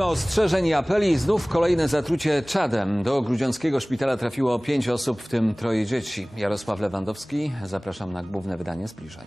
Mimo ostrzeżeń i apeli, znów kolejne zatrucie czadem. Do grudziąckiego szpitala trafiło pięć osób, w tym troje dzieci. Jarosław Lewandowski, zapraszam na główne wydanie zbliżeń.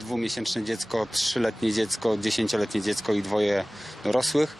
dwumiesięczne dziecko, trzyletnie dziecko, dziesięcioletnie dziecko i dwoje dorosłych.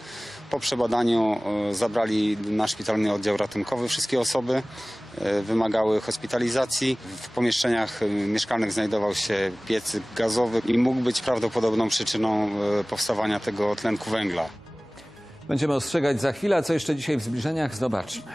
Po przebadaniu e, zabrali na szpitalny oddział ratunkowy wszystkie osoby. e, Wymagały hospitalizacji. W pomieszczeniach e, mieszkalnych znajdował się piec gazowy i mógł być prawdopodobną przyczyną powstawania tego tlenku węgla. Będziemy ostrzegać za chwilę, a co jeszcze dzisiaj w zbliżeniach, zobaczmy.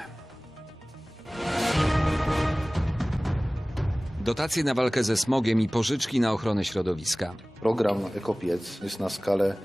Dotacje na walkę ze smogiem i pożyczki na ochronę środowiska. Program Ekopiec jest na skalę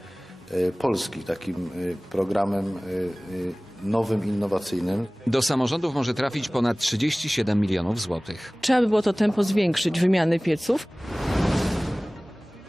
e, Polski takim e, programem e, nowym, innowacyjnym. Do samorządów może trafić ponad 37 milionów złotych. Trzeba by było to tempo zwiększyć, wymiany pieców.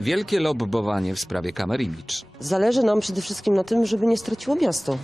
Wielkie lobbowanie w sprawie kamer image. Zależy nam przede wszystkim na tym, żeby nie straciło miasto.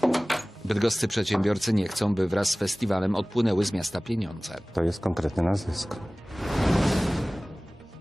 Bydgoscy przedsiębiorcy nie chcą, by wraz z festiwalem odpłynęły z miasta pieniądze. To jest konkretny nazwisko.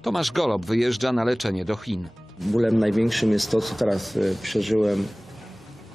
Tomasz Golob wyjeżdża na leczenie do Chin. Bólem największym jest to, co teraz e, przeżyłem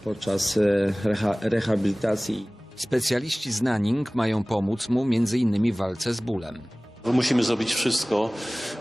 podczas e, reha rehabilitacji. Specjaliści z Nanning mają pomóc mu m.in. w walce z bólem. Musimy zrobić wszystko,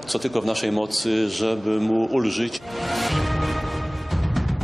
co tylko w naszej mocy, żeby mu ulżyć.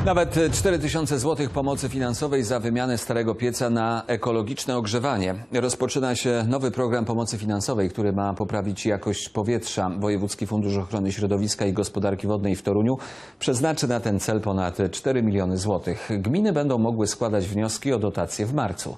Nawet 4000 zł pomocy finansowej za wymianę starego pieca na ekologiczne ogrzewanie. Rozpoczyna się nowy program pomocy finansowej, który ma poprawić jakość powietrza. Wojewódzki Fundusz Ochrony Środowiska i Gospodarki Wodnej w Toruniu przeznaczy na ten cel ponad 4 miliony złotych. Gminy będą mogły składać wnioski o dotacje w marcu.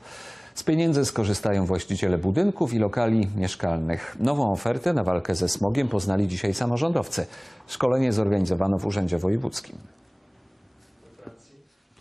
Z pieniędzy skorzystają właściciele budynków i lokali mieszkalnych. Nową ofertę na walkę ze smogiem poznali dzisiaj samorządowcy. Szkolenie zorganizowano w Urzędzie Wojewódzkim.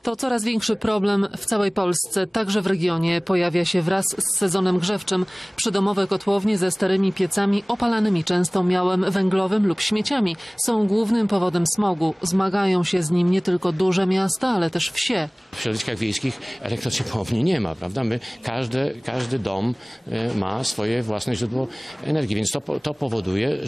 To coraz większy problem w całej Polsce, także w regionie. Pojawia się wraz z sezonem grzewczym. Przydomowe kotłownie ze starymi piecami opalanymi często miałem węglowym lub śmieciami są głównym powodem smogu. Zmagają się z nim nie tylko duże miasta, ale też wsie. W środowiskach wiejskich elektrociepłowni nie ma, prawda? My, każdy, każdy dom e, ma swoje własne źródło energii, więc to, to powoduje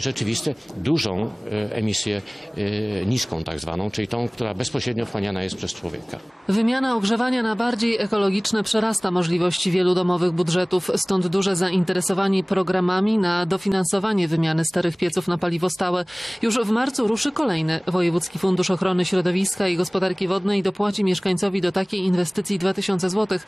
rzeczywiście dużą e, emisję e, niską tak zwaną, czyli tą, która bezpośrednio wchłaniana jest przez człowieka. Wymiana ogrzewania na bardziej ekologiczne przerasta możliwości wielu domowych budżetów, stąd duże zainteresowanie programami na dofinansowanie wymiany starych pieców na paliwo stałe. Już w marcu ruszy kolejny. Wojewódzki Fundusz Ochrony Środowiska i Gospodarki Wodnej dopłaci mieszkańcowi do takiej inwestycji 2000 zł.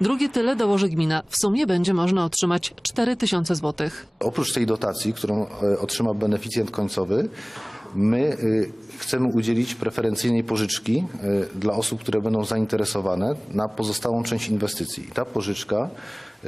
Drugie tyle dołoży gmina. W sumie będzie można otrzymać 4000 zł. Oprócz tej dotacji, którą e, otrzyma beneficjent końcowy, my e, chcemy udzielić preferencyjnej pożyczki e, dla osób, które będą zainteresowane na pozostałą część inwestycji. I ta pożyczka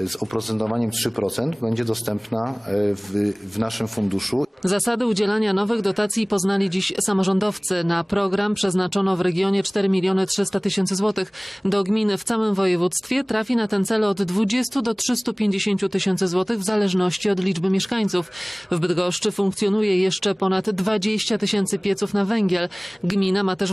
z oprocentowaniem 3% będzie dostępna e, w, w naszym funduszu Zasady udzielania nowych dotacji poznali dziś samorządowcy. Na program przeznaczono w regionie 4 miliony 300 tysięcy złotych. Do gminy w całym województwie trafi na ten cel od 20 do 350 tysięcy złotych w zależności od liczby mieszkańców. W Bydgoszczy funkcjonuje jeszcze ponad 20 tysięcy pieców na węgiel. Gmina ma też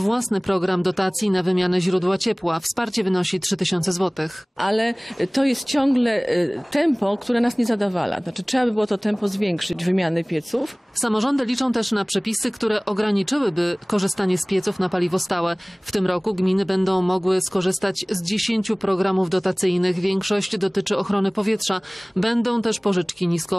własny program dotacji na wymianę źródła ciepła. Wsparcie wynosi 3 tysiące złotych. Ale to jest ciągle y, tempo, które nas nie zadowala. Znaczy trzeba by było to tempo zwiększyć, wymiany pieców. Samorządy liczą też na przepisy, które ograniczyłyby korzystanie z pieców na paliwo stałe. W tym roku gminy będą mogły skorzystać z 10 programów dotacyjnych. Większość dotyczy ochrony powietrza. Będą też pożyczki nisko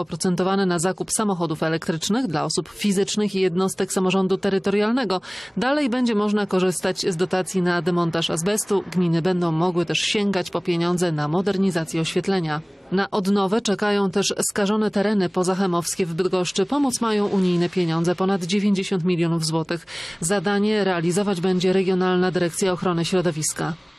oprocentowane na zakup samochodów elektrycznych dla osób fizycznych i jednostek samorządu terytorialnego. Dalej będzie można korzystać z dotacji na demontaż azbestu. Gminy będą mogły też sięgać po pieniądze na modernizację oświetlenia. Na odnowę czekają też skażone tereny pozachemowskie w Bydgoszczy. Pomoc mają unijne pieniądze, ponad 90 milionów złotych. Zadanie realizować będzie Regionalna Dyrekcja Ochrony Środowiska.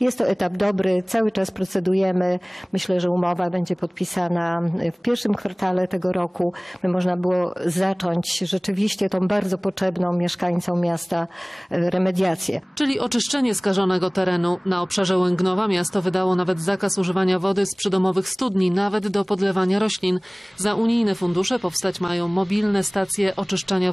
Jest to etap dobry, cały czas procedujemy. Myślę, że umowa będzie podpisana w pierwszym kwartale tego roku, by można było zacząć rzeczywiście tą bardzo potrzebną mieszkańcom miasta e, remediację. Czyli oczyszczenie skażonego terenu. Na obszarze Łęgnowa miasto wydało nawet zakaz używania wody z przydomowych studni, nawet do podlewania roślin. Za unijne fundusze powstać mają mobilne stacje oczyszczania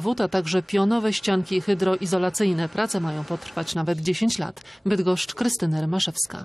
wód, a także pionowe ścianki hydroizolacyjne. Prace mają potrwać nawet 10 lat. Bydgoszcz, Krystyna Rymaszewska.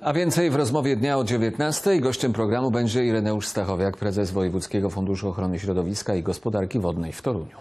A więcej w rozmowie dnia o 19. Gościem programu będzie Ireneusz Stachowiak, prezes Wojewódzkiego Funduszu Ochrony Środowiska i Gospodarki Wodnej w Toruniu.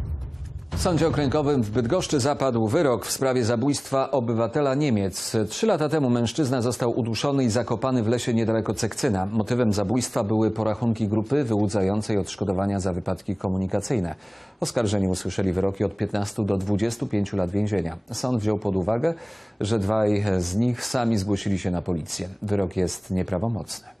W sądzie okręgowym w Bydgoszczy zapadł wyrok w sprawie zabójstwa obywatela Niemiec. Trzy lata temu mężczyzna został uduszony i zakopany w lesie niedaleko Cekcyna. Motywem zabójstwa były porachunki grupy wyłudzającej odszkodowania za wypadki komunikacyjne. Oskarżeni usłyszeli wyroki od 15 do 25 lat więzienia. Sąd wziął pod uwagę, że dwaj z nich sami zgłosili się na policję. Wyrok jest nieprawomocny.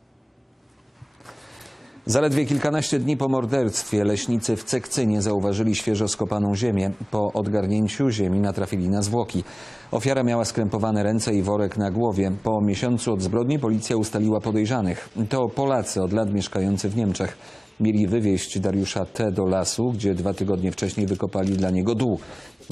Zaledwie kilkanaście dni po morderstwie leśnicy w Cekcynie zauważyli świeżo skopaną ziemię. Po odgarnięciu ziemi natrafili na zwłoki. Ofiara miała skrępowane ręce i worek na głowie. Po miesiącu od zbrodni policja ustaliła podejrzanych. To Polacy od lat mieszkający w Niemczech. Mieli wywieźć Dariusza T. do lasu, gdzie dwa tygodnie wcześniej wykopali dla niego dół.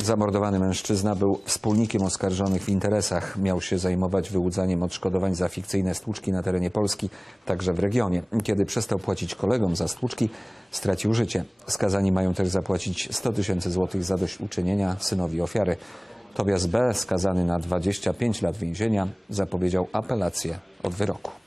Zamordowany mężczyzna był wspólnikiem oskarżonych w interesach. Miał się zajmować wyłudzaniem odszkodowań za fikcyjne stłuczki na terenie Polski, także w regionie. Kiedy przestał płacić kolegom za stłuczki, stracił życie. Skazani mają też zapłacić 100 tysięcy złotych zadośćuczynienia synowi ofiary. Tobias B., skazany na 25 lat więzienia, zapowiedział apelację od wyroku.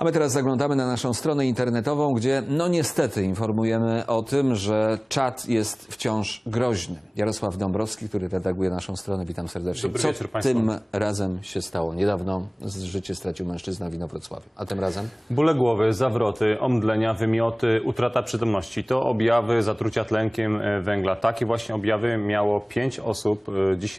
A my teraz zaglądamy na naszą stronę internetową, gdzie no niestety informujemy o tym, że czat jest wciąż groźny. Jarosław Dąbrowski, który redaguje naszą stronę, witam serdecznie. Dobry Co wieczór tym razem się stało? Niedawno z- życie stracił mężczyzna w Inowrocławiu. A tym razem? Bóle głowy, zawroty, omdlenia, wymioty, utrata przytomności to objawy zatrucia tlenkiem e, węgla. Takie właśnie objawy miało pięć osób. E, Dziś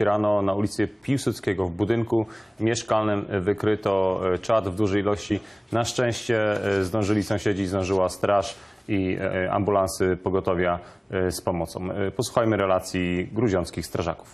rano na ulicy Piłsudskiego w budynku mieszkalnym e, wykryto czad w dużej ilości. Na szczęście e, zdążyli sąsiedzi, zdążyła straż i e, ambulansy pogotowia e, z pomocą. E, Posłuchajmy relacji gruziąckich strażaków.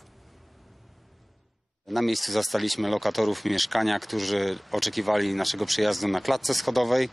Na miejscu zastaliśmy lokatorów mieszkania, którzy oczekiwali naszego przyjazdu na klatce schodowej.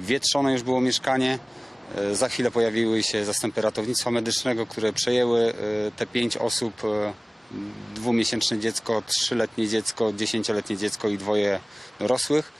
Wietrzone już było mieszkanie. E, Za chwilę pojawiły się zastępy ratownictwa medycznego, które przejęły e, te pięć osób. e, Dwumiesięczne dziecko, trzyletnie dziecko, dziesięcioletnie dziecko i dwoje dorosłych.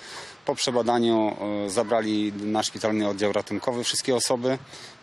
Po przebadaniu e, zabrali na szpitalny oddział ratunkowy wszystkie osoby.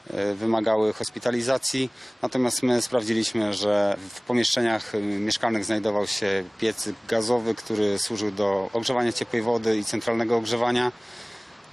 e, Wymagały hospitalizacji. Natomiast my sprawdziliśmy, że w pomieszczeniach e, mieszkalnych znajdował się piec gazowy, który służył do ogrzewania ciepłej wody i centralnego ogrzewania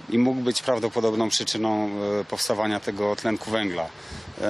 i mógł być prawdopodobną przyczyną powstawania tego tlenku węgla.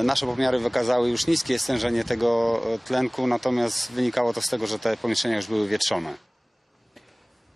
Nasze pomiary wykazały już niskie stężenie tego tlenku, natomiast wynikało to z tego, że te pomieszczenia już były wietrzone.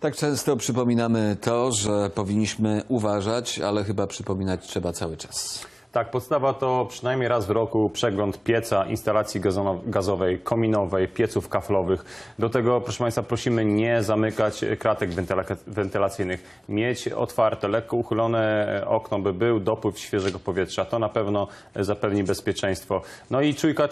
Tak często przypominamy to, że powinniśmy uważać, ale chyba przypominać trzeba cały czas. Tak, podstawa to przynajmniej raz w roku przegląd pieca, instalacji gazowej, kominowej, pieców kaflowych. Do tego, proszę Państwa, prosimy nie zamykać kratek wentyla- wentylacyjnych. Mieć otwarte, lekko uchylone okno, by był dopływ świeżego powietrza. To na pewno zapewni bezpieczeństwo. No i czujka,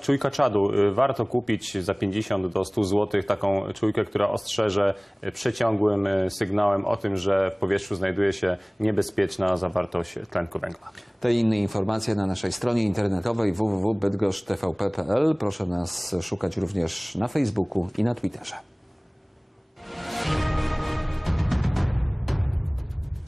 czujka czadu. Warto kupić za 50 do 100 zł taką czujkę, która ostrzeże przeciągłym y, sygnałem o tym, że w powietrzu znajduje się niebezpieczna zawartość tlenku węgla. Te inne informacje na naszej stronie internetowej www.bydgoszcz.tvp.pl. Proszę nas szukać również na Facebooku i na Twitterze.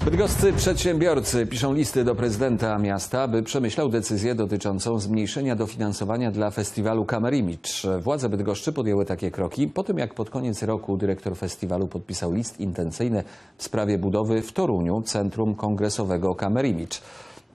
Bydgoscy przedsiębiorcy piszą listy do prezydenta miasta, by przemyślał decyzję dotyczącą zmniejszenia dofinansowania dla festiwalu Kamerimicz. Władze Bydgoszczy podjęły takie kroki po tym, jak pod koniec roku dyrektor festiwalu podpisał list intencyjny w sprawie budowy w Toruniu Centrum Kongresowego Kamerimicz.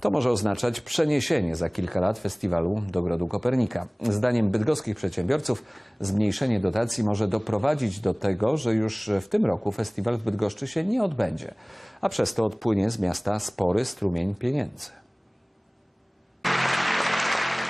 To może oznaczać przeniesienie za kilka lat festiwalu do Grodu Kopernika. Zdaniem bydgoskich przedsiębiorców zmniejszenie dotacji może doprowadzić do tego, że już w tym roku festiwal w Bydgoszczy się nie odbędzie, a przez to odpłynie z miasta spory strumień pieniędzy.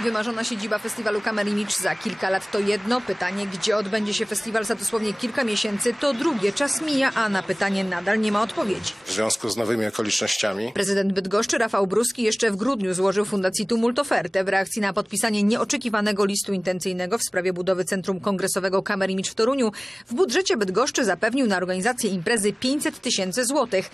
Wymarzona siedziba festiwalu Kamerimicz za kilka lat to jedno, pytanie gdzie odbędzie się festiwal za dosłownie kilka miesięcy to drugie. Czas mija, a na pytanie nadal nie ma odpowiedzi. w związku z nowymi okolicznościami. Prezydent Bydgoszczy Rafał Bruski jeszcze w grudniu złożył Fundacji Tumult ofertę w reakcji na podpisanie nieoczekiwanego listu intencyjnego w sprawie budowy Centrum Kongresowego Kamerimicz w Toruniu. W budżecie Bydgoszczy zapewnił na organizację imprezy 500 tysięcy złotych,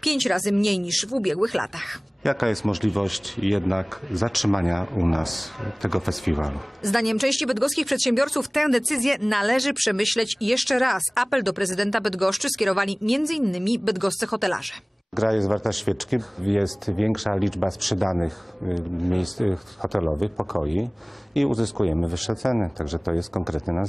pięć razy mniej niż w ubiegłych latach. Jaka jest możliwość jednak zatrzymania u nas tego festiwalu? Zdaniem części bydgoskich przedsiębiorców tę decyzję należy przemyśleć jeszcze raz. Apel do prezydenta Bydgoszczy skierowali m.in. bydgoscy hotelarze. Gra jest warta świeczki, jest większa liczba sprzedanych y, miejsc y, hotelowych, pokoi i uzyskujemy wyższe ceny, także to jest konkretny nasz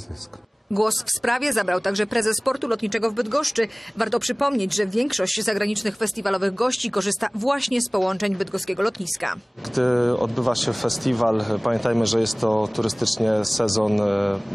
zysk. Głos w sprawie zabrał także prezes portu lotniczego w Bydgoszczy. Warto przypomnieć, że większość zagranicznych festiwalowych gości korzysta właśnie z połączeń bydgoskiego lotniska. Gdy odbywa się festiwal, pamiętajmy, że jest to turystycznie sezon e,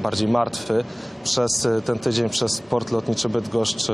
bardziej martwy. Przez e, ten tydzień przez port lotniczy Bydgoszcz e,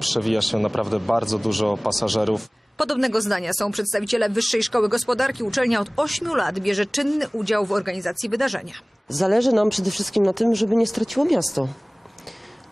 przewija się naprawdę bardzo dużo pasażerów. Podobnego zdania są przedstawiciele Wyższej Szkoły Gospodarki. Uczelnia od 8 lat bierze czynny udział w organizacji wydarzenia. Zależy nam przede wszystkim na tym, żeby nie straciło miasto.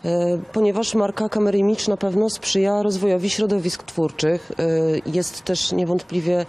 E, Ponieważ marka Kamery Image na pewno sprzyja rozwojowi środowisk twórczych. E, Jest też niewątpliwie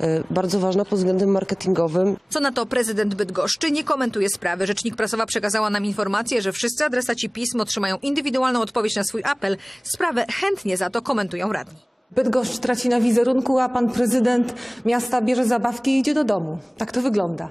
e, bardzo ważna pod względem marketingowym. Co na to prezydent Bydgoszczy nie komentuje sprawy. Rzecznik prasowa przekazała nam informację, że wszyscy adresaci pism otrzymają indywidualną odpowiedź na swój apel. Sprawę chętnie za to komentują radni. Bydgoszcz traci na wizerunku, a pan prezydent miasta bierze zabawki i idzie do domu. Tak to wygląda.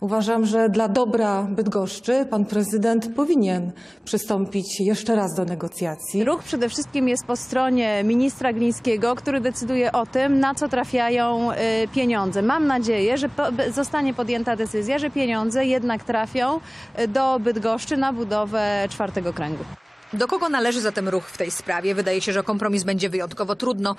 Uważam, że dla dobra Bydgoszczy pan prezydent powinien przystąpić jeszcze raz do negocjacji. Ruch przede wszystkim jest po stronie ministra Glińskiego, który decyduje o tym, na co trafiają y, pieniądze. Mam nadzieję, że zostanie podjęta decyzja, że pieniądze jednak trafią y, do Bydgoszczy na budowę czwartego kręgu. Do kogo należy zatem ruch w tej sprawie? Wydaje się, że kompromis będzie wyjątkowo trudno.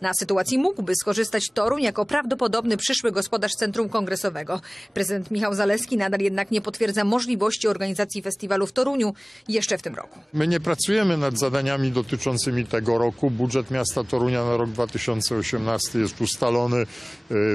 Na sytuacji mógłby skorzystać Toruń jako prawdopodobny przyszły gospodarz Centrum Kongresowego. Prezydent Michał Zaleski nadal jednak nie potwierdza możliwości organizacji festiwalu w Toruniu jeszcze w tym roku. My nie pracujemy nad zadaniami dotyczącymi tego roku. Budżet miasta Torunia na rok 2018 jest ustalony. Y,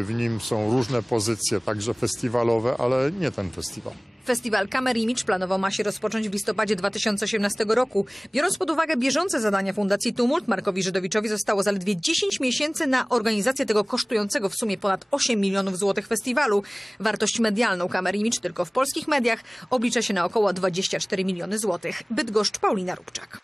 W nim są różne pozycje, także festiwalowe, ale nie ten festiwal. Festiwal Kamer Image planowo ma się rozpocząć w listopadzie 2018 roku. Biorąc pod uwagę bieżące zadania Fundacji Tumult, Markowi Żydowiczowi zostało zaledwie 10 miesięcy na organizację tego kosztującego w sumie ponad 8 milionów złotych festiwalu. Wartość medialną Kamer Image tylko w polskich mediach oblicza się na około 24 miliony złotych. Bydgoszcz, Paulina Rubczak.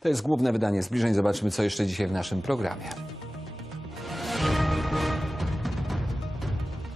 To jest główne wydanie zbliżeń. Zobaczymy, co jeszcze dzisiaj w naszym programie.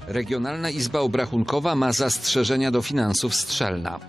Regionalna Izba Obrachunkowa ma zastrzeżenia do finansów Strzelna.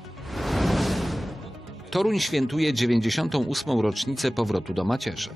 Toruń świętuje 98. rocznicę powrotu do macierzy.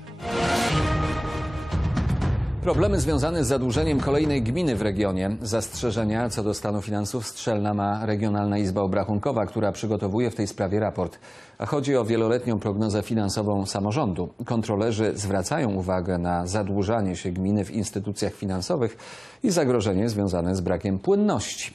Problemy związane z zadłużeniem kolejnej gminy w regionie. Zastrzeżenia co do stanu finansów Strzelna ma Regionalna Izba Obrachunkowa, która przygotowuje w tej sprawie raport. A chodzi o wieloletnią prognozę finansową samorządu. Kontrolerzy zwracają uwagę na zadłużanie się gminy w instytucjach finansowych i zagrożenie związane z brakiem płynności.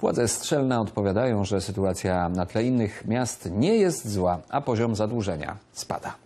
Władze Strzelna odpowiadają, że sytuacja na tle innych miast nie jest zła, a poziom zadłużenia spada.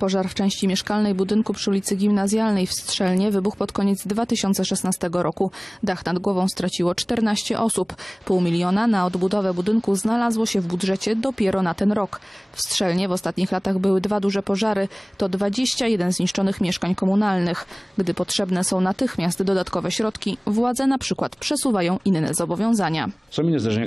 Pożar w części mieszkalnej budynku przy ulicy Gimnazjalnej w Strzelnie wybuchł pod koniec 2016 roku. Dach nad głową straciło 14 osób. Pół miliona na odbudowę budynku znalazło się w budżecie dopiero na ten rok. W Strzelnie w ostatnich latach były dwa duże pożary. To 21 zniszczonych mieszkań komunalnych. Gdy potrzebne są natychmiast dodatkowe środki, władze na przykład przesuwają inne zobowiązania. Są inne zdarzenia,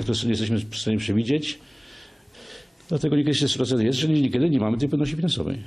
które jesteśmy w stanie przewidzieć. Dlatego niekiedy się sytuacja jest, że niekiedy nie mamy tej płynności finansowej.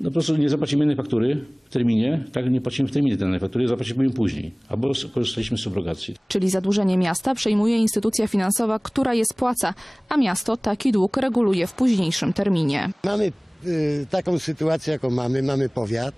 No po prostu nie zapłacimy jednej faktury w terminie, tak nie płacimy w terminie danej faktury, zapłacimy ją później. Albo korzystaliśmy z subrogacji. Czyli zadłużenie miasta przejmuje instytucja finansowa, która je spłaca, a miasto taki dług reguluje w późniejszym terminie. Mamy y, taką sytuację, jaką mamy. Mamy powiat,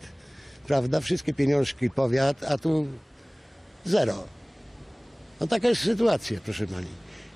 prawda? Wszystkie pieniążki powiat, a tu zero. No taka jest sytuacja, proszę pani.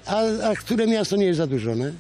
A, a które miasto nie jest zadłużone?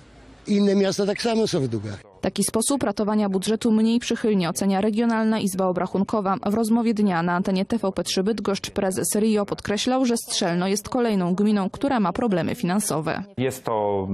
Inne miasta tak samo są w długach. Taki sposób ratowania budżetu mniej przychylnie ocenia Regionalna Izba Obrachunkowa. W rozmowie dnia na antenie TVP3 Bydgoszcz prezes Rio podkreślał, że Strzelno jest kolejną gminą, która ma problemy finansowe. Jest to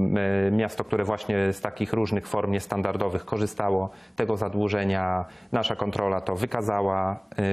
e, miasto, które właśnie z takich różnych form niestandardowych korzystało tego zadłużenia. Nasza kontrola to wykazała. e,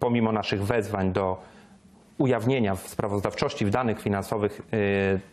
Pomimo naszych wezwań do ujawnienia w sprawozdawczości, w danych finansowych e,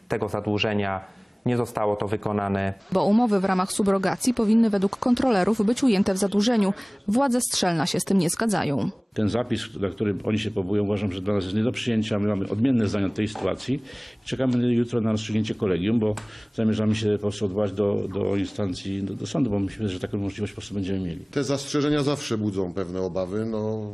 tego zadłużenia, nie zostało to wykonane. Bo umowy w ramach subrogacji powinny według kontrolerów być ujęte w zadłużeniu. Władze Strzelna się z tym nie zgadzają. Ten zapis, na który oni się powołują, uważam, że dla nas jest nie do przyjęcia. My mamy odmienne zdania od tej sytuacji. Czekamy jutro na rozstrzygnięcie kolegium, bo zamierzamy się po prostu odwołać do, do instancji, do, do sądu, bo myślę, że taką możliwość po prostu będziemy mieli. Te zastrzeżenia zawsze budzą pewne obawy. No,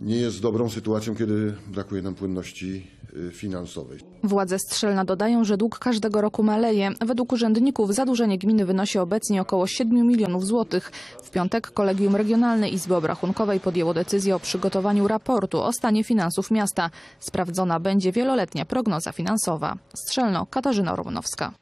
nie jest dobrą sytuacją, kiedy brakuje nam płynności y, finansowej. Władze Strzelna dodają, że dług każdego roku maleje. Według urzędników zadłużenie gminy wynosi obecnie około 7 milionów złotych. W piątek Kolegium Regionalnej Izby Obrachunkowej podjęło decyzję o przygotowaniu raportu o stanie finansów miasta. Sprawdzona będzie wieloletnia prognoza finansowa. Strzelno, Katarzyna Romanowska.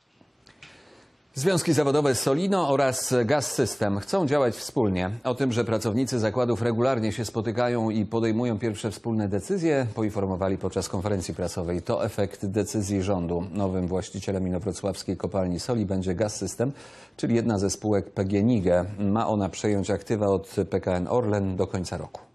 Związki zawodowe Solino oraz Gaz System chcą działać wspólnie. O tym, że pracownicy zakładów regularnie się spotykają i podejmują pierwsze wspólne decyzje, poinformowali podczas konferencji prasowej. To efekt decyzji rządu. Nowym właścicielem inowrocławskiej kopalni soli będzie Gaz System, czyli jedna ze spółek PGNiG. Ma ona przejąć aktywa od PKN Orlen do końca roku.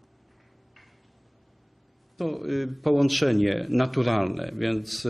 To y, połączenie naturalne, więc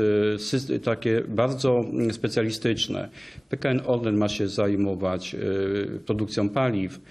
y, takie bardzo specjalistyczne. PKN Orlen ma się zajmować y, produkcją paliw.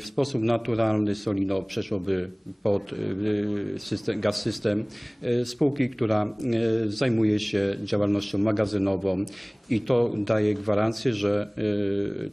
W sposób naturalny Solino przeszłoby pod system, gaz system spółki, która zajmuje się działalnością magazynową i to daje gwarancję, że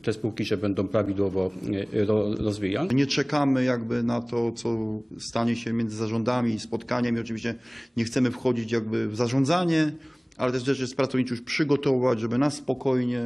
te spółki się będą prawidłowo ro- rozwijać. Nie czekamy jakby na to, co stanie się między zarządami i spotkaniem i oczywiście nie chcemy wchodzić jakby w zarządzanie, ale też rzeczy z pracowniczy już przygotować, żeby na spokojnie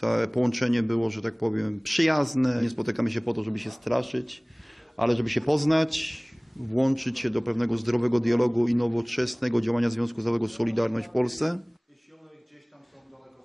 to połączenie było, że tak powiem, przyjazne. Nie spotykamy się po to, żeby się straszyć, ale żeby się poznać, włączyć się do pewnego zdrowego dialogu i nowoczesnego działania Związku Zawodowego Solidarność w Polsce.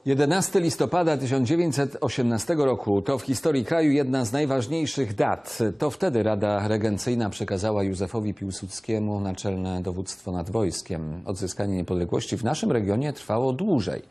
11 listopada 1918 roku to w historii kraju jedna z najważniejszych dat. To wtedy Rada Regencyjna przekazała Józefowi Piłsudskiemu naczelne dowództwo nad wojskiem. Odzyskanie niepodległości w naszym regionie trwało dłużej.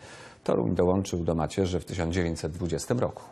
Toruń dołączył do macierzy w 1920 roku.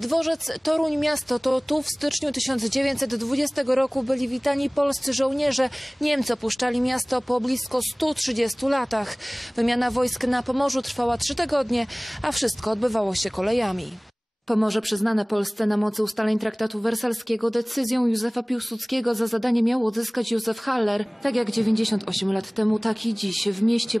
Dworzec Toruń Miasto to tu w styczniu 1920 roku byli witani polscy żołnierze. Niemcy opuszczali miasto po blisko 130 latach. Wymiana wojsk na Pomorzu trwała trzy tygodnie, a wszystko odbywało się kolejami. Pomorze przyznane Polsce na mocy ustaleń traktatu wersalskiego decyzją Józefa Piłsudskiego za zadanie miał odzyskać Józef Haller. Tak jak 98 lat temu, tak i dziś w mieście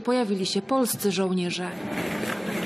pojawili się polscy żołnierze.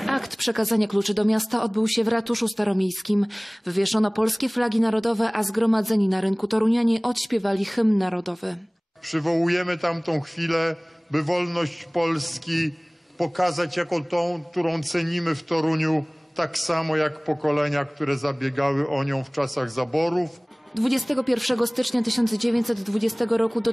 Akt przekazania kluczy do miasta odbył się w ratuszu staromiejskim. Wywieszono polskie flagi narodowe, a zgromadzeni na rynku Torunianie odśpiewali hymn narodowy. Przywołujemy tamtą chwilę, by wolność Polski pokazać jako tą, którą cenimy w Toruniu, tak samo jak pokolenia, które zabiegały o nią w czasach zaborów. 21 stycznia 1920 roku do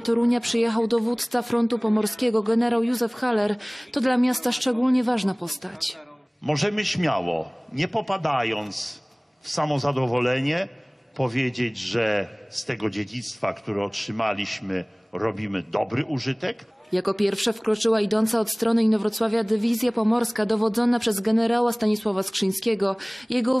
Torunia przyjechał dowódca frontu pomorskiego generał Józef Haller. To dla miasta szczególnie ważna postać. Możemy śmiało, nie popadając w samozadowolenie, powiedzieć, że z tego dziedzictwa, które otrzymaliśmy, robimy dobry użytek. Jako pierwsza wkroczyła idąca od strony Inowrocławia dywizja pomorska dowodzona przez generała Stanisława Skrzyńskiego. Jego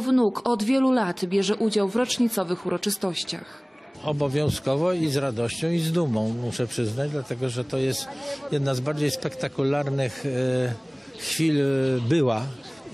wnuk od wielu lat bierze udział w rocznicowych uroczystościach. Obowiązkowo i z radością i z dumą muszę przyznać, dlatego że to jest jedna z bardziej spektakularnych e, chwil e, była,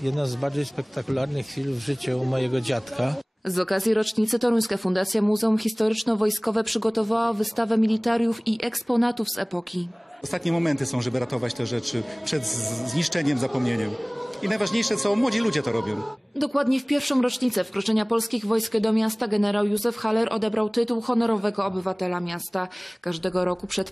jedna z bardziej spektakularnych chwil w życiu mojego dziadka. Z okazji rocznicy Toruńska Fundacja Muzeum Historyczno-Wojskowe przygotowała wystawę militariów i eksponatów z epoki. Ostatnie momenty są, żeby ratować te rzeczy przed zniszczeniem, zapomnieniem. I najważniejsze, co młodzi ludzie to robią. Dokładnie w pierwszą rocznicę wkroczenia polskich wojsk do miasta generał Józef Haller odebrał tytuł honorowego obywatela miasta. Każdego roku przed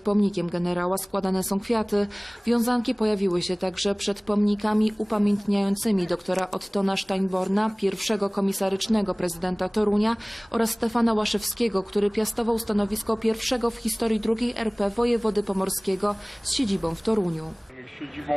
pomnikiem generała składane są kwiaty. Wiązanki pojawiły się także przed pomnikami upamiętniającymi doktora Ottona Steinborna, pierwszego komisarycznego prezydenta Torunia oraz Stefana Łaszewskiego, który piastował stanowisko pierwszego w historii II RP wojewody pomorskiego z siedzibą w Toruniu.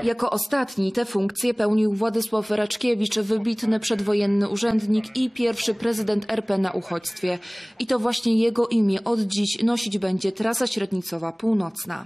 Jako ostatni tę funkcję pełnił Władysław Raczkiewicz, wybitny przedwojenny urzędnik i pierwszy prezydent RP na uchodźstwie. I to właśnie jego imię od dziś nosić będzie trasa średnicowa północna.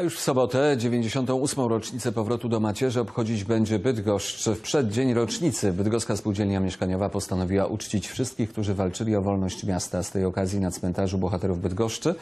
A już w sobotę 98. rocznicę powrotu do macierzy obchodzić będzie Bydgoszcz. W przeddzień rocznicy Bydgoska Spółdzielnia Mieszkaniowa postanowiła uczcić wszystkich, którzy walczyli o wolność miasta. Z tej okazji na cmentarzu bohaterów Bydgoszczy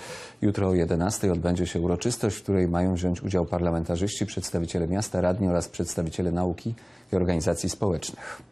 jutro o 11 odbędzie się uroczystość, w której mają wziąć udział parlamentarzyści, przedstawiciele miasta, radni oraz przedstawiciele nauki i organizacji społecznych.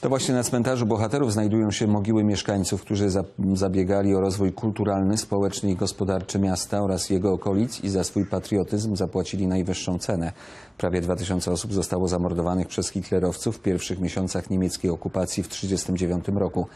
To właśnie na cmentarzu bohaterów znajdują się mogiły mieszkańców, którzy za, zabiegali o rozwój kulturalny, społeczny i gospodarczy miasta oraz jego okolic i za swój patriotyzm zapłacili najwyższą cenę. Prawie 2000 osób zostało zamordowanych przez hitlerowców w pierwszych miesiącach niemieckiej okupacji w 1939 roku.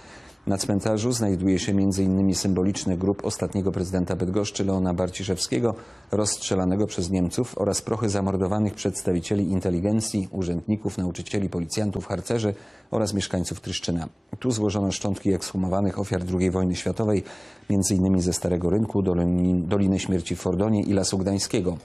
Na cmentarzu znajduje się m.in. symboliczny grób ostatniego prezydenta Bydgoszczy Leona Barciszewskiego, rozstrzelanego przez Niemców oraz prochy zamordowanych przedstawicieli inteligencji, urzędników, nauczycieli, policjantów, harcerzy oraz mieszkańców Tryszczyna. Tu złożono szczątki ekshumowanych ofiar II wojny światowej, m.in. ze Starego Rynku, Doliny, Doliny Śmierci w Fordonie i Lasu Gdańskiego.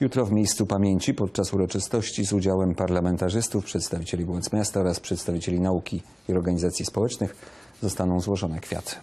Jutro w miejscu pamięci podczas uroczystości z udziałem parlamentarzystów, przedstawicieli władz miasta oraz przedstawicieli nauki i organizacji społecznych zostaną złożone kwiaty.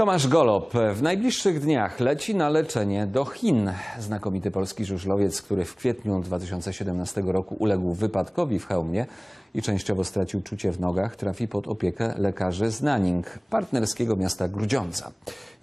Tomasz Golob w najbliższych dniach leci na leczenie do Chin. Znakomity polski żużlowiec, który w kwietniu 2017 roku uległ wypadkowi w hełmie i częściowo stracił czucie w nogach, trafi pod opiekę lekarzy z Nanning, partnerskiego miasta Grudziądza.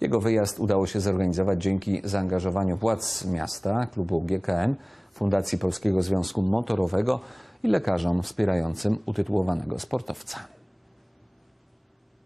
Jego wyjazd udało się zorganizować dzięki zaangażowaniu władz miasta, klubu GKM, Fundacji Polskiego Związku Motorowego i lekarzom wspierającym utytułowanego sportowca.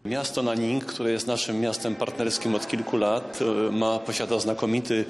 Miasto Nanning, które jest naszym miastem partnerskim od kilku lat, e, ma, posiada znakomity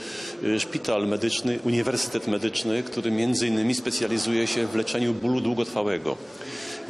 e, szpital medyczny, uniwersytet medyczny, który między innymi specjalizuje się w leczeniu bólu długotrwałego.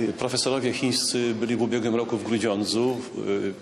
E, Profesorowie chińscy byli w ubiegłym roku w Grudziądzu,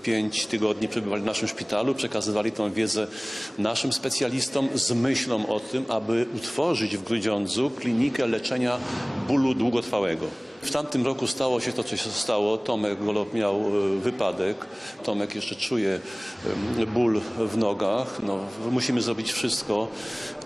pięć tygodni przebywali w naszym szpitalu, przekazywali tą wiedzę naszym specjalistom z myślą o tym, aby utworzyć w Grudziądzu klinikę leczenia bólu długotrwałego. W tamtym roku stało się to, co się stało. Tomek Golob miał e, wypadek. Tomek jeszcze czuje e, ból w nogach. No, musimy zrobić wszystko,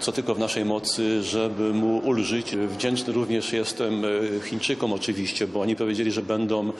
co tylko w naszej mocy, żeby mu ulżyć. Wdzięczny również jestem e, Chińczykom oczywiście, bo oni powiedzieli, że będą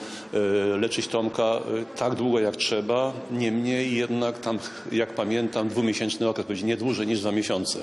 leczyć Tomka tak długo jak trzeba. Niemniej jednak tam, jak pamiętam, dwumiesięczny okres nie dłużej niż dwa miesiące.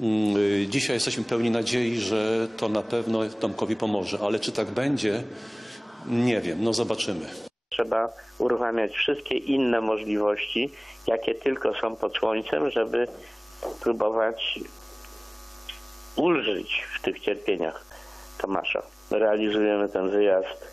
Mm, Dzisiaj jesteśmy pełni nadziei, że to na pewno Tomkowi pomoże, ale czy tak będzie, nie wiem, no zobaczymy. Trzeba uruchamiać wszystkie inne możliwości, jakie tylko są pod słońcem, żeby próbować ulżyć w tych cierpieniach Tomasza. Realizujemy ten wyjazd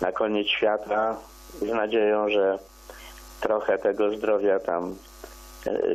na koniec świata z nadzieją, że trochę tego zdrowia tam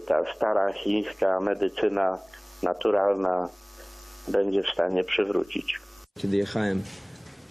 ta stara chińska medycyna naturalna będzie w stanie przywrócić. Kiedy jechałem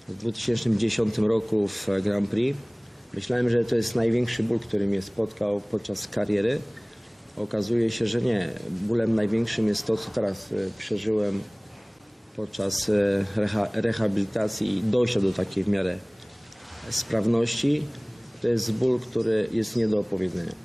w 2010 roku w Grand Prix, myślałem, że to jest największy ból, który mnie spotkał podczas kariery. Okazuje się, że nie. Bólem największym jest to, co teraz e, przeżyłem podczas e, reha rehabilitacji i dojścia do takiej w miarę sprawności. To jest ból, który jest nie do opowiedzenia.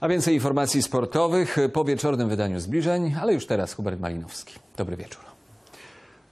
A więcej informacji sportowych po wieczornym wydaniu zbliżeń, ale już teraz Hubert Malinowski. Dobry wieczór.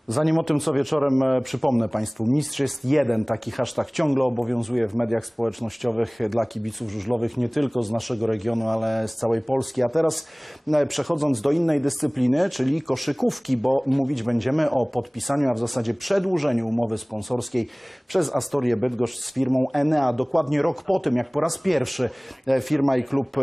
Zanim o tym, co wieczorem e, przypomnę Państwu, mistrz jest jeden. Taki hashtag ciągle obowiązuje w mediach społecznościowych dla kibiców żużlowych nie tylko z naszego regionu, ale z całej Polski. A teraz e, przechodząc do innej dyscypliny, czyli koszykówki, bo mówić będziemy o podpisaniu, a w zasadzie przedłużeniu umowy sponsorskiej przez Astorię Bydgoszcz z firmą Enea. Dokładnie rok po tym, jak po raz pierwszy e, firma i klub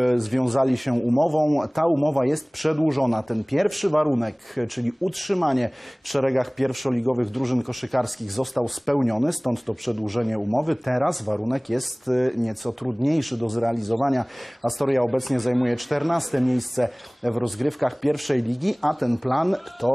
związali się umową, ta umowa jest przedłużona. Ten pierwszy warunek, czyli utrzymanie w szeregach pierwszoligowych drużyn koszykarskich został spełniony, stąd to przedłużenie umowy. Teraz warunek jest e, nieco trudniejszy do zrealizowania. Astoria obecnie zajmuje 14 miejsce w rozgrywkach pierwszej ligi, a ten plan to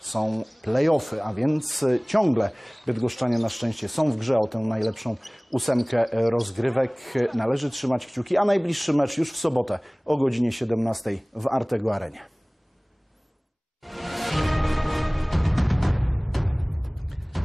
są playoffy, a więc e, ciągle Bydgoszczanie na szczęście są w grze o tę najlepszą ósemkę rozgrywek. E, Należy trzymać kciuki, a najbliższy mecz już w sobotę o godzinie 17 w Artego Arenie.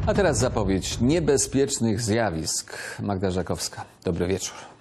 A teraz zapowiedź niebezpiecznych zjawisk. Magda Żakowska. Dobry wieczór.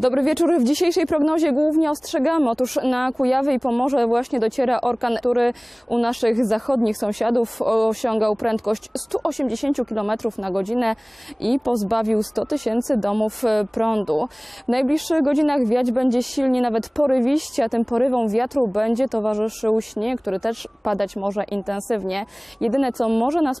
Dobry wieczór. W dzisiejszej prognozie głównie ostrzegamy. Otóż na Kujawy i Pomorze właśnie dociera orkan, który u naszych zachodnich sąsiadów osiągał prędkość 180 km na godzinę i pozbawił 100 tysięcy domów e, prądu. W najbliższych godzinach wiać będzie silnie, nawet porywiście, a tym porywom wiatru będzie towarzyszył śnieg, który też padać może intensywnie. Jedyne, co może nas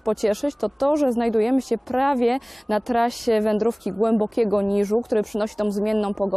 pocieszyć, to to, że znajdujemy się prawie na trasie wędrówki głębokiego niżu, który przynosi tą zmienną pogodę,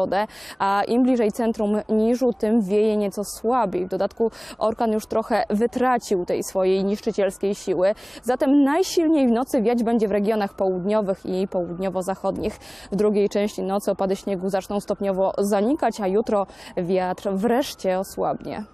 a im bliżej centrum niżu, tym wieje nieco słabiej. W dodatku orkan już trochę wytracił tej swojej niszczycielskiej siły. Zatem najsilniej w nocy wiać będzie w regionach południowych i południowo-zachodnich. W drugiej części nocy opady śniegu zaczną stopniowo zanikać, a jutro wiatr wreszcie osłabnie.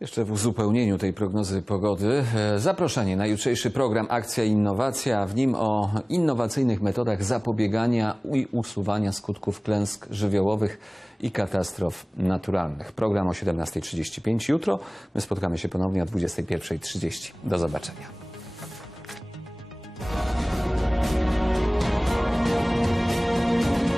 Jeszcze w uzupełnieniu tej prognozy pogody e, zaproszenie na jutrzejszy program Akcja Innowacja, w nim o innowacyjnych metodach zapobiegania i usuwania skutków klęsk żywiołowych i katastrof naturalnych. Program o 17.35 jutro. My spotkamy się ponownie o 21.30. Do zobaczenia.